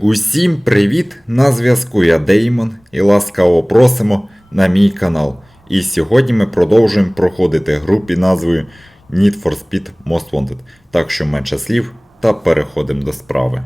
Усім привіт! На зв'язку я Деймон і ласкаво просимо на мій канал. І сьогодні ми продовжуємо проходити гру під назвою Need for Speed Most Wanted. Так що менше слів та переходимо до справи.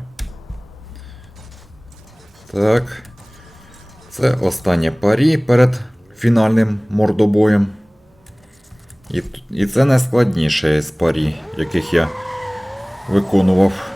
Так. Це останнє парі перед фінальним мордобоєм. І, і це найскладніше з парі, яких я виконував.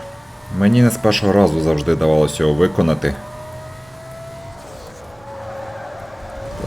Мені не з першого разу завжди давалося його виконати.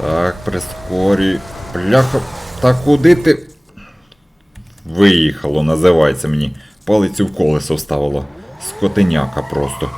Так, прискорюй. Бляха. Та куди ти? Виїхало, називається мені. Палицю в колесо вставило. Скотиняка просто.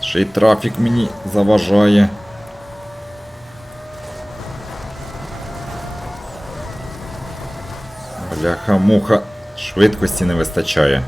Ще й трафік мені заважає. Бляха-муха, швидкості не вистачає.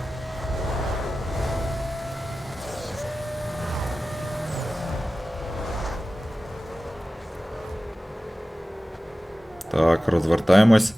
Так, розвертаємось.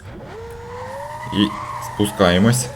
І спускаємось.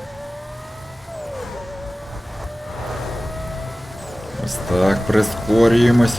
Ось так, прискорюємось.